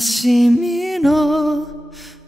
しみの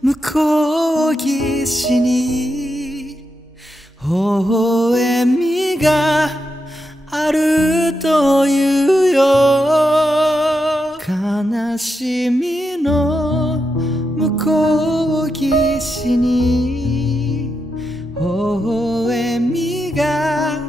向こう岸に微笑みがあるというよ。悲しみの向こう岸に微笑みが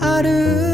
ある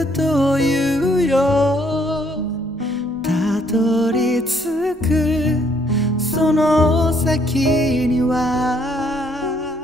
その先には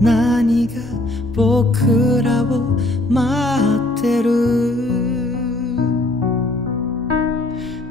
何が僕らを待ってる？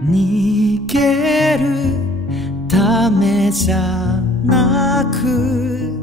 逃げるためじゃなく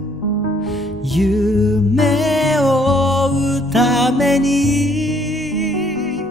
夢を追うために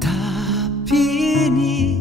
旅に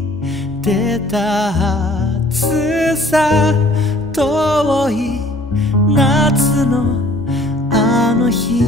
出た暑さ遠い夏のあの日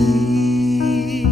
明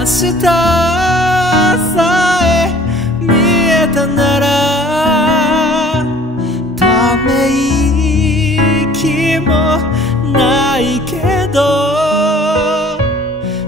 日さえ見えたならため息もないけど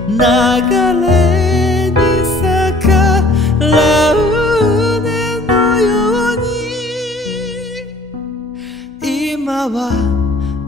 流れ今は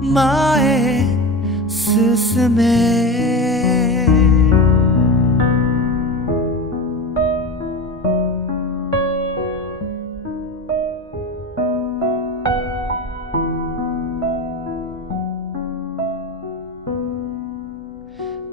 前へ進め。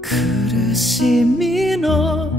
苦しみの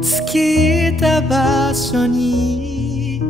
尽きた場所に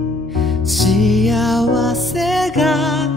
幸せが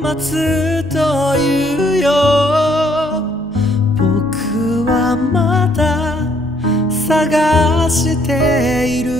待つというよ。僕はまだ探している。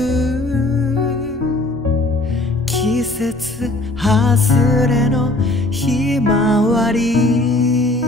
季節外れのひまわり。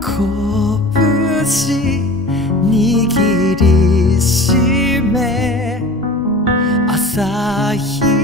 拳握りしめ朝日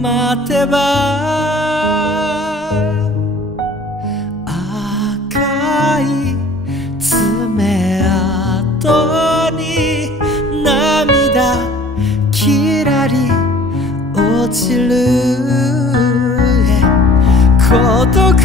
待てば赤い爪痕に涙きらり落ちる孤独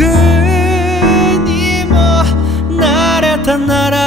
にもなれたなら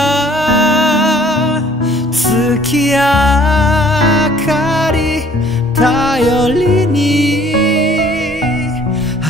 月明かり頼り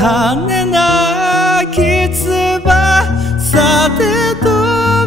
羽なき翼で飛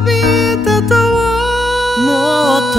び立とうもっと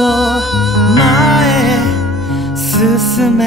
前進め。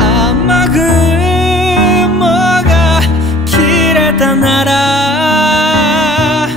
雨雲が切れたなら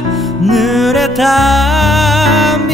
濡れた道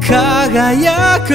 輝く。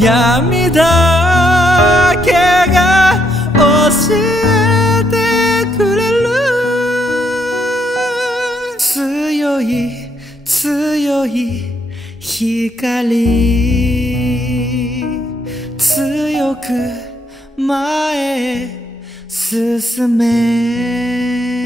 闇だけが教えてくれる。強い強い光。強く前へ進め。